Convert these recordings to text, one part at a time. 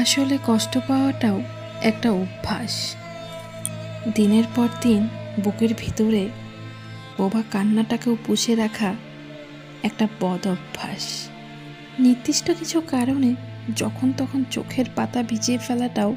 আসলে কষ্ট পাওয়াটাও একটা অভ্যাস। দিনের পর দিন বুকের ভিতরে বোবা কান্নাটাকেও পুষে রাখা একটা বদ অভ্যাস। নির্দিষ্ট কিছু কারণে যখন তখন চোখের পাতা ভিজিয়ে ফেলাটাও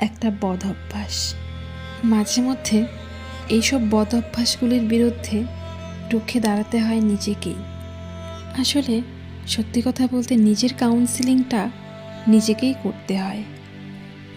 একটা বদ অভ্যাস। মাঝে মধ্যে এইসব বদ অভ্যাসগুলির বিরুদ্ধে রুখে দাঁড়াতে হয় নিজেকেই। আসলে সত্যি কথা বলতে নিজের কাউন্সিলিংটা নিজেকেই করতে হয়।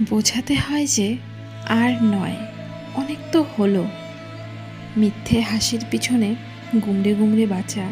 বোঝাতে হয় যে আর নয়, অনেক তো হলো। মিথ্যে হাসির পিছনে গুমড়ে গুমড়ে বাঁচা।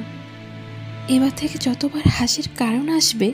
এবার থেকে যতবার হাসির কারণ আসবে,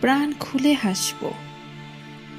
প্রাণ খুলে হাসব।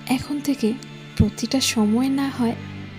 এখন থেকে প্রতিটা সময় না হয়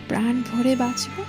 প্রাণ ভরে বাঁচব।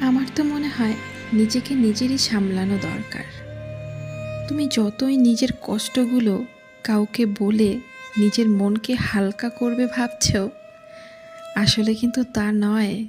আমার তো মনে হয় নিজেকে নিজেরই সামলানো দরকার। তুমি যতই নিজের কষ্টগুলো কাউকে বলে নিজের মনকে হালকা করবে ভাবছ আসলে কিন্তু তা নয়।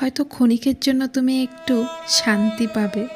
হয়তো ক্ষণিকের জন্য তুমি একটু শান্তি পাবে।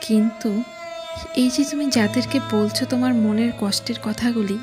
কিন্তু এই যে তুমি যাদেরকে বলছো তোমার মনের কষ্টের কথাগুলি,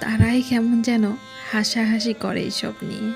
তারাই কেমন যেন হাসাহাসি করে এইসব নিয়ে।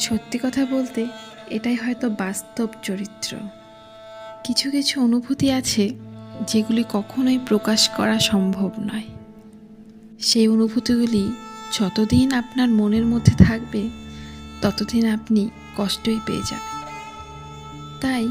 সত্যি কথা বলতে, এটাই হয়তো বাস্তব চরিত্র। কিছু কিছু অনুভূতি আছে যেগুলি কখনোই প্রকাশ করা সম্ভব নয়। সেই অনুভূতিগুলি যতদিন আপনার মনের মধ্যে থাকবে, ততদিন আপনি কষ্টই পেয়ে যাবেন। তাই,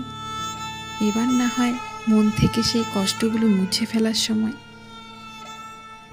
এবার না হয় মন থেকে সেই কষ্টগুলো মুছে ফেলার সময়।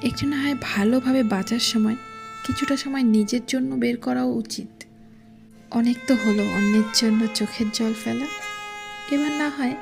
একটু না হয় ভালোভাবে বাঁচার সময়, কিছুটা সময় নিজের জন্য বের করাও উচিত। অনেক তো হলো অন্যের জন্য চোখের জল ফেলা। এবার না হয়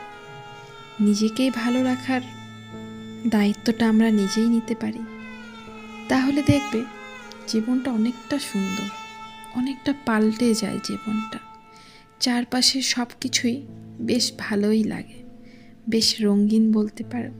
নিজেকেই ভালো রাখার দায়িত্বটা আমরা নিজেই নিতে পারি। তাহলে দেখবে, জীবনটা অনেকটা সুন্দর, অনেকটা পাল্টে যায় জীবনটা। চারপাশের সব কিছুই বেশ ভালোই লাগে, বেশ রঙিন বলতে পারো।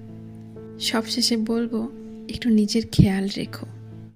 সবশেষে বলব, একটু নিজের খেয়াল রেখো।